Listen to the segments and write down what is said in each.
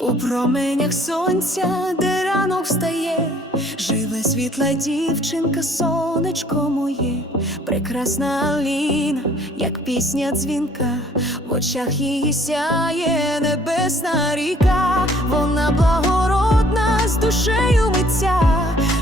у променях сонця, де ранок встає, живе світла дівчинка, сонечко моє, прекрасна Аліна, як пісня дзвінка, в очах її сяє небесна ріка, вона благородна з душею митця,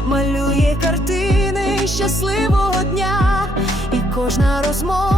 малює картини щасливого дня, і кожна розмова,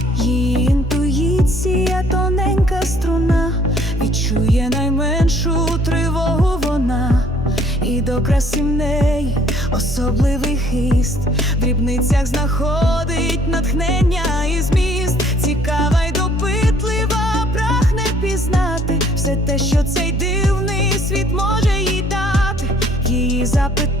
до краси неї особливий хист, в дрібницях знаходить натхнення і зміст, цікава й допитлива, прагне пізнати все те, що цей дивний світ може їй дати, її запитаннях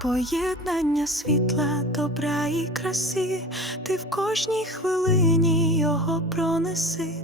поєднання світла, добра і краси, ти в кожній хвилині його пронеси,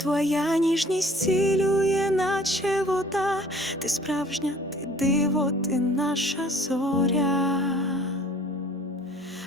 твоя ніжність цілює, наче вода, ти справжня, ти диво, ти наша зоря.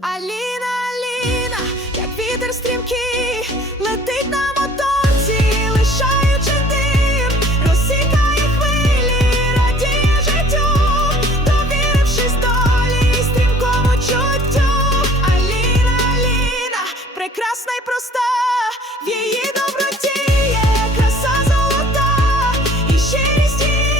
Аліна, Аліна, як вітер стрімкий, летить на мотор.